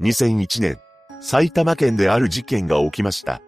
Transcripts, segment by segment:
2001年、埼玉県である事件が起きました。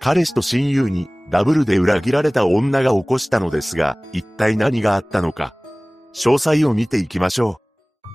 彼氏と親友にダブルで裏切られた女が起こしたのですが、一体何があったのか。詳細を見ていきましょ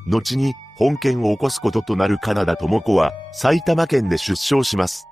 う。後に本件を起こすこととなるカナダ智子は埼玉県で出生します。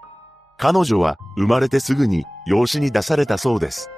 彼女は生まれてすぐに養子に出されたそうです。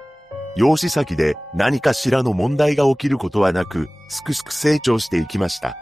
養子先で何かしらの問題が起きることはなく、すくすく成長していきました。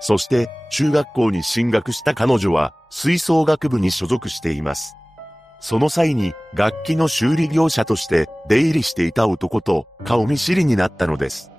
そして中学校に進学した彼女は吹奏楽部に所属しています。その際に楽器の修理業者として出入りしていた男と顔見知りになったのです。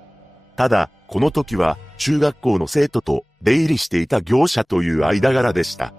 ただ、この時は中学校の生徒と出入りしていた業者という間柄でした。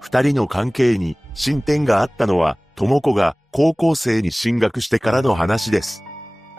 二人の関係に進展があったのは、智子が高校生に進学してからの話です。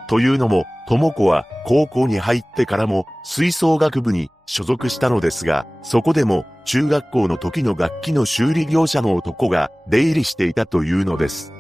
というのも、智子は高校に入ってからも吹奏楽部に所属したのですが、そこでも中学校の時の楽器の修理業者の男が出入りしていたというのです。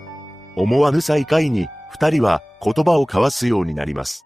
思わぬ再会に二人は言葉を交わすようになります。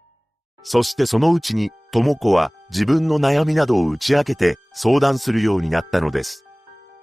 そしてそのうちに、智子は自分の悩みなどを打ち明けて相談するようになったのです。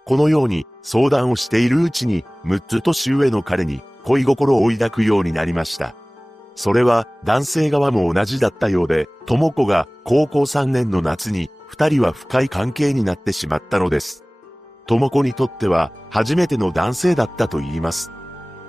このように相談をしているうちに、6つ年上の彼に恋心を抱くようになりました。それは男性側も同じだったようで、智子が高校3年の夏に二人は深い関係になってしまったのです。智子にとっては初めての男性だったと言います。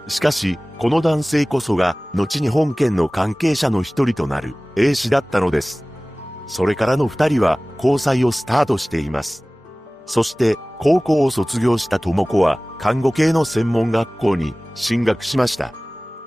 しかし、この男性こそが後に本件の関係者の一人となる A 氏だったのです。それからの二人は交際をスタートしています。そして高校を卒業した智子は看護系の専門学校に進学しました。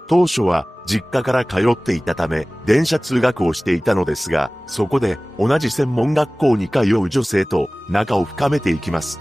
当初は実家から通っていたため、電車通学をしていたのですが、そこで同じ専門学校に通う女性と仲を深めていきます。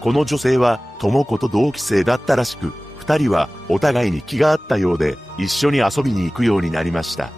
この女性は、智子と同期生だったらしく、二人はお互いに気があったようで、一緒に遊びに行くようになりました。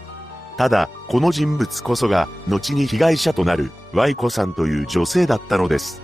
ただ、この人物こそが、後に被害者となる、Y 子さんという女性だったのです。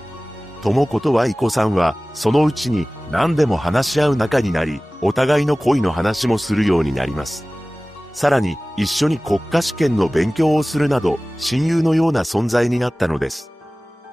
智子と Y 子さんは、そのうちに何でも話し合う仲になり、お互いの恋の話もするようになります。さらに、一緒に国家試験の勉強をするなど、親友のような存在になったのです。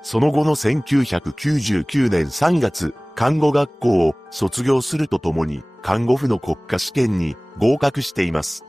その後の1999年3月、看護学校を卒業するとともに、看護婦の国家試験に合格しています。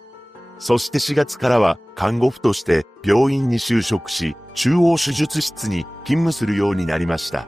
そして4月からは、看護婦として病院に就職し、中央手術室に勤務するようになりました。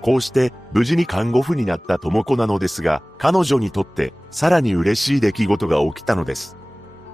こうして無事に看護婦になった智子なのですが、彼女にとってさらに嬉しい出来事が起きたのです。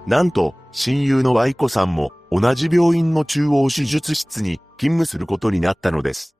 なんと、親友の愛子さんも同じ病院の中央手術室に勤務することになったのです。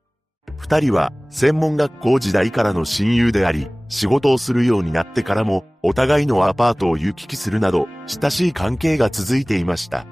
二人は専門学校時代からの親友であり、仕事をするようになってからもお互いのアパートを行き来するなど親しい関係が続いていました。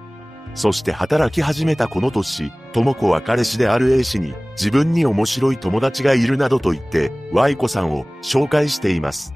そして働き始めたこの年、智子は彼氏である A 氏に自分に面白い友達がいるなどと言って Y 子さんを紹介しています。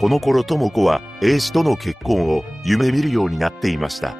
この頃智子は A 氏との結婚を夢見るようになっていました。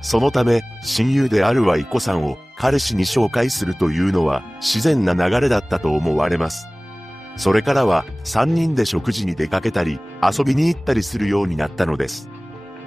そのため、親友である Y 子さんを彼氏に紹介するというのは自然な流れだったと思われます。それからは3人で食事に出かけたり遊びに行ったりするようになったのです。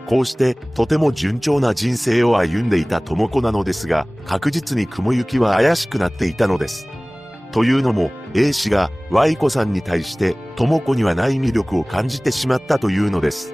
こうしてとても順調な人生を歩んでいた智子なのですが、確実に雲行きは怪しくなっていたのです。というのも、A 氏が Y 子さんに対して智子にはない魅力を感じてしまったというのです。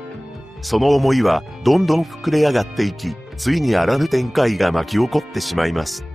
その思いはどんどん膨れ上がっていき、ついにあらぬ展開が巻き起こってしまいます。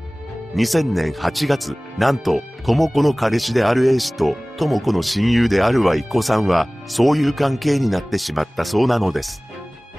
2000年8月、なんと、智子の彼氏である A 氏と、智子の親友である Y 子さんは、そういう関係になってしまったそうなのです。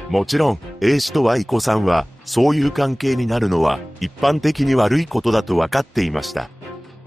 もちろん、A 氏と Y 子さんは、そういう関係になるのは、一般的に悪いことだと分かっていました。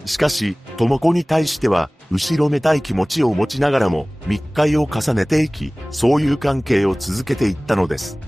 しかし、智子に対しては、後ろめたい気持ちを持ちながらも、密会を重ねていき、そういう関係を続けていったのです。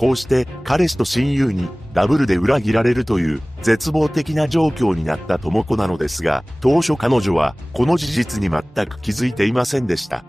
こうして彼氏と親友にダブルで裏切られるという絶望的な状況になった智子なのですが、当初彼女はこの事実に全く気づいていませんでした。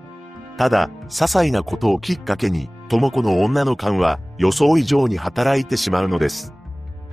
ただ、些細なことをきっかけに、智子の女の勘は予想以上に働いてしまうのです。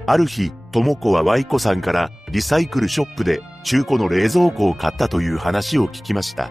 ある日、智子は Y 子さんからリサイクルショップで中古の冷蔵庫を買ったという話を聞きました。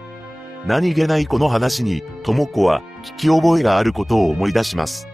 何気ないこの話に、智子は聞き覚えがあることを思い出します。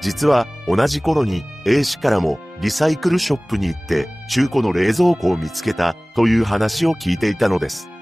実は同じ頃に A 氏からもリサイクルショップに行って中古の冷蔵庫を見つけたという話を聞いていたのです。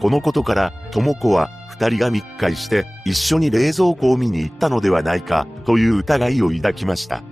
このことから、智子は二人が密会して一緒に冷蔵庫を見に行ったのではないかという疑いを抱きました。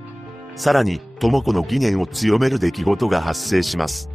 さらに、智子の疑念を強める出来事が発生します。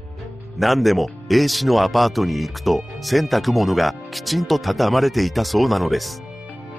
何でも A 氏のアパートに行くと洗濯物がきちんと畳まれていたそうなのです。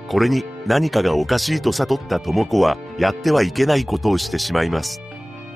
これに何かがおかしいと悟った智子はやってはいけないことをしてしまいます。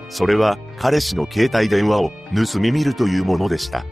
それは彼氏の携帯電話を盗み見るというものでした。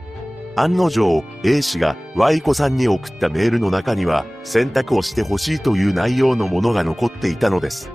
案の定 A 氏が Y 子さんに送ったメールの中には選択をしてほしいという内容のものが残っていたのです。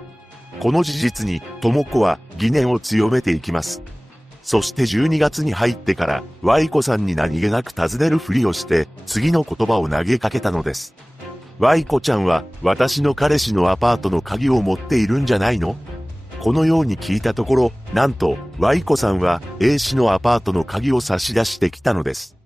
この事実に智子は疑念を強めていきます。そして12月に入ってから、Y 子さんに何気なく尋ねるふりをして、次の言葉を投げかけたのです。Y 子ちゃんは、私の彼氏のアパートの鍵を持っているんじゃないの？このように聞いたところ、なんと、Y 子さんは A 氏のアパートの鍵を差し出してきたのです。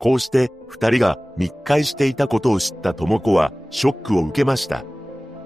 こうして、二人が密会していたことを知った智子は、ショックを受けました。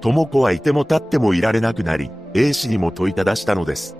智子はいても立ってもいられなくなり、A 氏にも問いただしたのです。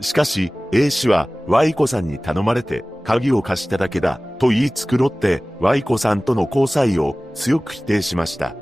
しかし、A 氏は Y 子さんに頼まれて鍵を貸しただけだと言い繕って Y 子さんとの交際を強く否定しました。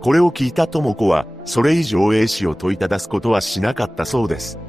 これを聞いた智子はそれ以上 A 氏を問いただすことはしなかったそうです。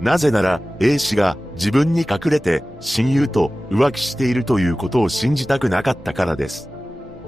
なぜなら A 氏が自分に隠れて親友と浮気しているということを信じたくなかったからです。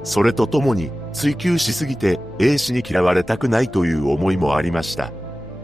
それとともに追求しすぎて A 氏に嫌われたくないという思いもありました。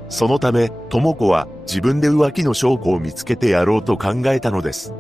そのため、智子は自分で浮気の証拠を見つけてやろうと考えたのです。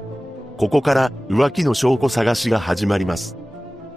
ここから浮気の証拠探しが始まります。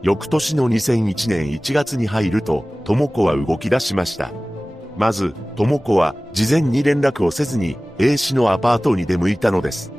翌年の2001年1月に入ると、智子は動き出しました。まず、智子は事前に連絡をせずに A 氏のアパートに出向いたのです。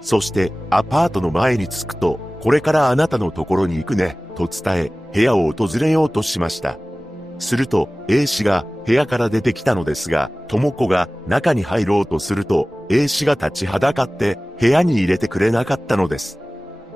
そしてアパートの前に着くと、これからあなたのところに行くね、と伝え、部屋を訪れようとしました。すると A 氏が部屋から出てきたのですが、智子が中に入ろうとすると A 氏が立ちはだかって部屋に入れてくれなかったのです。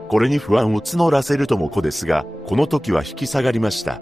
これに不安を募らせる智子ですが、この時は引き下がりました。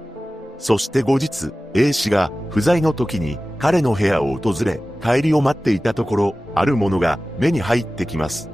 そして後日、A 氏が不在の時に彼の部屋を訪れ、帰りを待っていたところ、あるものが目に入ってきます。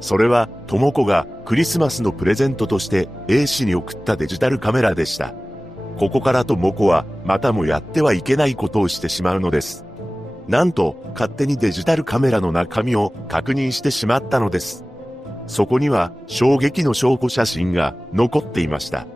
それは、智子がクリスマスのプレゼントとして A 氏に送ったデジタルカメラでした。ここからとモコは、またもやってはいけないことをしてしまうのです。なんと、勝手にデジタルカメラの中身を確認してしまったのです。そこには、衝撃の証拠写真が残っていました。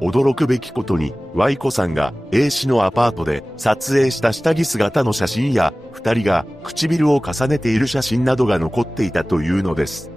驚くべきことに、Y 子さんが A 氏のアパートで撮影した下着姿の写真や、二人が唇を重ねている写真などが残っていたというのです。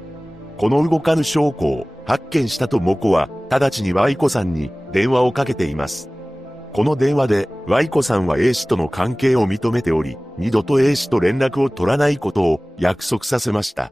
この動かぬ証拠を発見したとモコは、直ちに Y 子さんに電話をかけています。この電話で Y 子さんは A 氏との関係を認めており、二度と A 氏と連絡を取らないことを約束させました。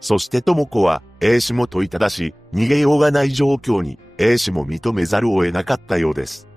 そして智子は A 氏も問いただし、逃げようがない状況に A 氏も認めざるを得なかったようです。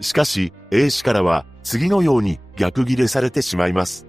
しかし A 氏からは次のように逆ギレされてしまいます。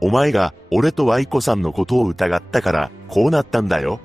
お前が俺と Y 子さんのことを疑ったからこうなったんだよ。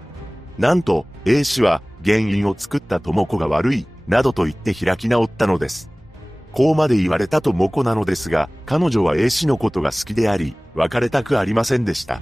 なんと A 氏は原因を作った智子が悪いなどと言って開き直ったのです。こうまで言われたとモコなのですが、彼女は A 氏のことが好きであり、別れたくありませんでした。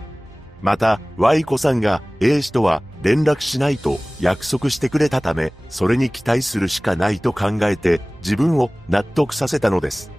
また、Y 子さんが A 氏とは連絡しないと約束してくれたため、それに期待するしかないと考えて自分を納得させたのです。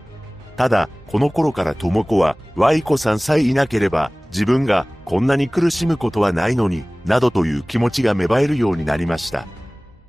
ただ、この頃から智子は Y 子さんさえいなければ自分がこんなに苦しむことはないのに、などという気持ちが芽生えるようになりました。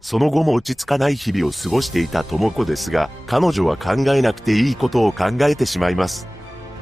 その後も落ち着かない日々を過ごしていた智子ですが、彼女は考えなくていいことを考えてしまいます。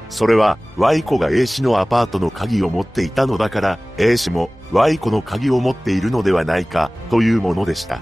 それは、Y 子が A 氏のアパートの鍵を持っていたのだから、A 氏も Y 子の鍵を持っているのではないか、というものでした。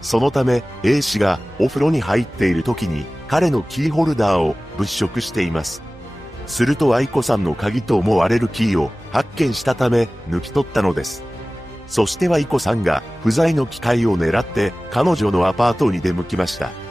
そのため、A 氏がお風呂に入っている時に、彼のキーホルダーを物色しています。すると愛子さんの鍵と思われるキーを発見したため抜き取ったのです。そしてはイコさんが不在の機会を狙って彼女のアパートに出向きました。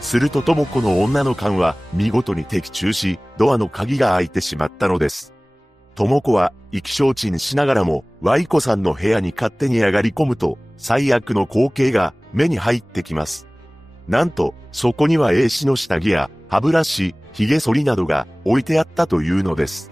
すると智子の女の勘は見事に的中し、ドアの鍵が開いてしまったのです。智子は意気消沈しながらも、ワイコさんの部屋に勝手に上がり込むと、最悪の光景が目に入ってきます。なんと、そこには A 氏の下着や歯ブラシ、髭剃りなどが置いてあったというのです。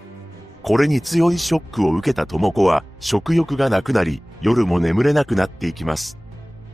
これに強いショックを受けた智子は食欲がなくなり、夜も眠れなくなっていきます。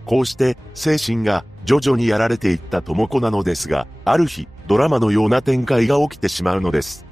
こうして精神が徐々にやられていった智子なのですが、ある日、ドラマのような展開が起きてしまうのです。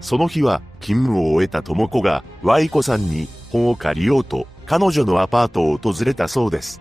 その日は、勤務を終えた智子が、Y 子さんに本を借りようと、彼女のアパートを訪れたそうです。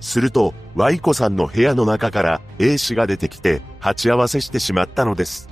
すると、Y 子さんの部屋の中から A 氏が出てきて、鉢合わせしてしまったのです。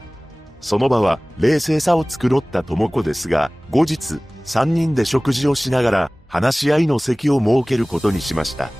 その場は冷静さを繕った智子ですが、後日、3人で食事をしながら話し合いの席を設けることにしました。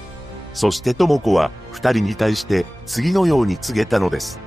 そして智子は二人に対して次のように告げたのです。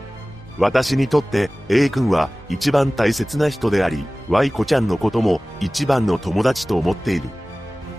私にとって A 君は一番大切な人であり、Y 子ちゃんのことも一番の友達と思っている。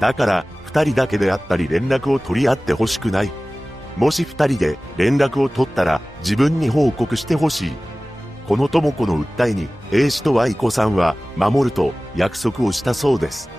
だから二人だけであったり連絡を取り合ってほしくない。もし二人で連絡を取ったら自分に報告してほしい。この智子の訴えに A 氏と Y 子さんは守ると約束をしたそうです。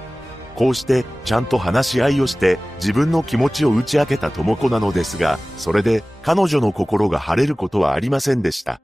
こうしてちゃんと話し合いをして自分の気持ちを打ち明けた智子なのですが、それで彼女の心が晴れることはありませんでした。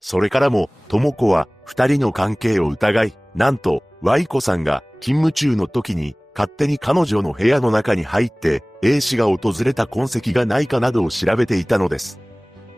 それからも智子は二人の関係を疑い、なんと Y 子さんが勤務中の時に勝手に彼女の部屋の中に入って A 氏が訪れた痕跡がないかなどを調べていたのです。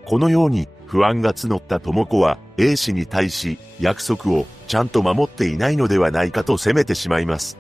このように不安が募った智子は A 氏に対し約束をちゃんと守っていないのではないかと責めてしまいます。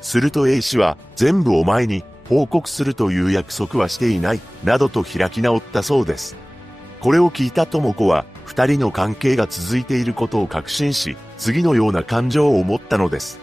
すると A 氏は全部お前に報告するという約束はしていない、などと開き直ったそうです。これを聞いた智子は、二人の関係が続いていることを確信し、次のような感情を持ったのです。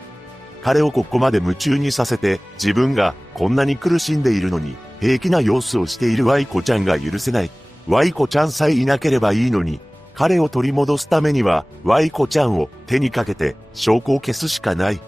彼をここまで夢中にさせて、自分がこんなに苦しんでいるのに、平気な様子をしている Y 子ちゃんが許せない。Y 子ちゃんさえいなければいいのに、彼を取り戻すためには、Y 子ちゃんを手にかけて証拠を消すしかない。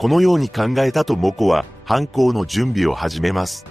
このように考えたとモコは犯行の準備を始めます。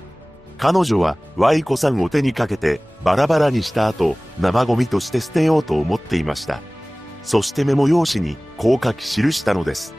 彼女は Y 子さんを手にかけてバラバラにした後、生ゴミとして捨てようと思っていました。そしてメモ用紙にこう書き記したのです。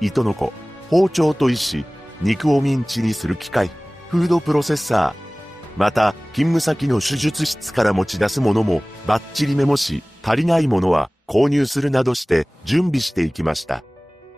糸の子、包丁と石、肉をミンチにする機械、フードプロセッサー。また、勤務先の手術室から持ち出すものもバッチリメモし、足りないものは購入するなどして準備していきました。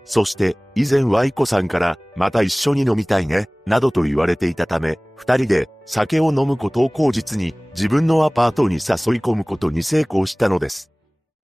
そして、以前 Y 子さんから、また一緒に飲みたいね、などと言われていたため、二人で酒を飲むことを口実に、自分のアパートに誘い込むことに成功したのです。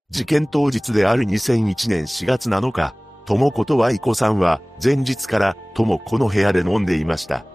事件当日である2001年4月7日、智子と Y 子さんは、前日から智子の部屋で飲んでいました。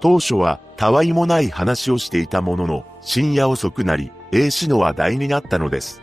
当初は、たわいもない話をしていたものの、深夜遅くなり、A 氏の話題になったのです。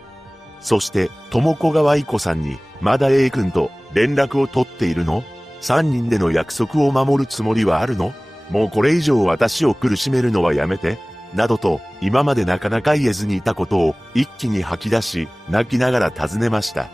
そして、智子が Y 子さんに、まだ A 君と連絡を取っているの ?3 人での約束を守るつもりはあるの？もうこれ以上私を苦しめるのはやめて。などと、今までなかなか言えずにいたことを一気に吐き出し、泣きながら尋ねました。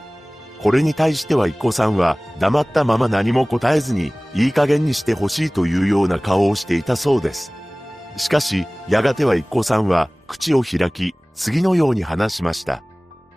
これに対しては一子さんは、黙ったまま何も答えずに、いい加減にしてほしいというような顔をしていたそうです。しかし、やがては一子さんは、口を開き、次のように話しました。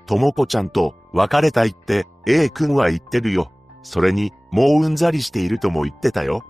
ともこちゃんと別れたいって A 君は言ってるよ。それに、もううんざりしているとも言ってたよ。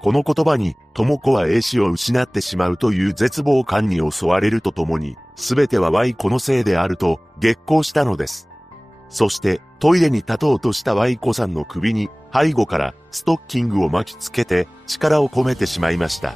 この言葉に、とも子は A 氏を失ってしまうという絶望感に襲われるとともに、すべては Y 子のせいであると、激高したのです。そして、トイレに立とうとした Y 子さんの首に、背後からストッキングを巻きつけて、力を込めてしまいました。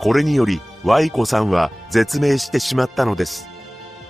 これにより、Y 子さんは絶命してしまったのです。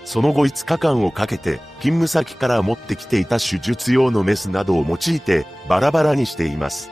その後5日間をかけて、勤務先から持ってきていた手術用のメスなどを用いて、バラバラにしています。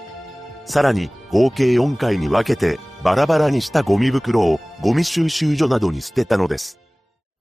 さらに、合計4回に分けて、バラバラにしたゴミ袋を、ゴミ収集所などに捨てたのです。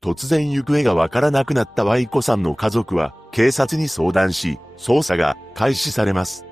突然行方がわからなくなった Y 子さんの家族は、警察に相談し、捜査が開始されます。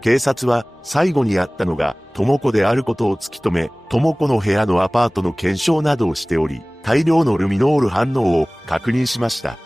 警察は最後にあったのが、智子であることを突き止め、智子の部屋のアパートの検証などをしており、大量のルミノール反応を確認しました。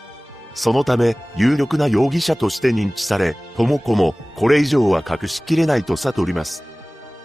そのため、有力な容疑者として認知され、智子もこれ以上は隠しきれないと悟ります。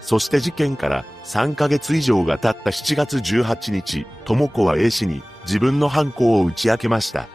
そして事件から3ヶ月以上が経った7月18日、智子は A 氏に自分の犯行を打ち明けました。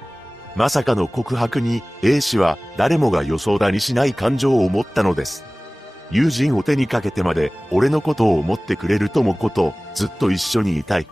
まさかの告白に A 氏は誰もが予想だにしない感情を持ったのです。友人を手にかけてまで俺のことを思ってくれる智子とずっと一緒にいたい。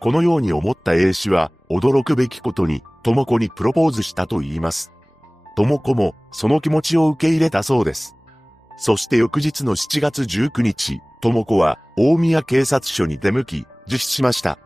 このように思った A 氏は、驚くべきことに、智子にプロポーズしたと言います。智子も、その気持ちを受け入れたそうです。そして翌日の7月19日、智子は、大宮警察署に出向き、自首しました。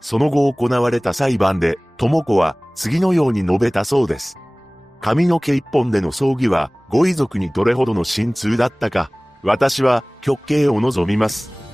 その後行われた裁判で、智子は次のように述べたそうです。髪の毛一本での葬儀は、ご遺族にどれほどの心痛だったか、私は極刑を望みます。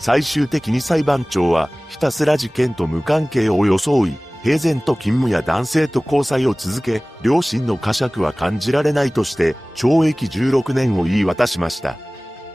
最終的に裁判長は、ひたすら事件と無関係を装い、平然と勤務や男性と交際を続け、両親の呵責は感じられないとして、懲役16年を言い渡しました。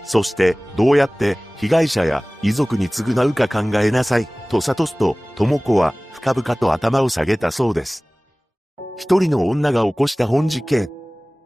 そして、どうやって被害者や遺族に償うか考えなさい、と諭すと、智子は深々と頭を下げたそうです。一人の女が起こした本事件。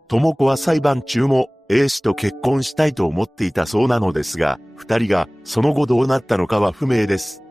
智子は裁判中も A 氏と結婚したいと思っていたそうなのですが、二人がその後どうなったのかは不明です。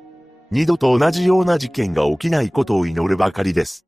二度と同じような事件が起きないことを祈るばかりです。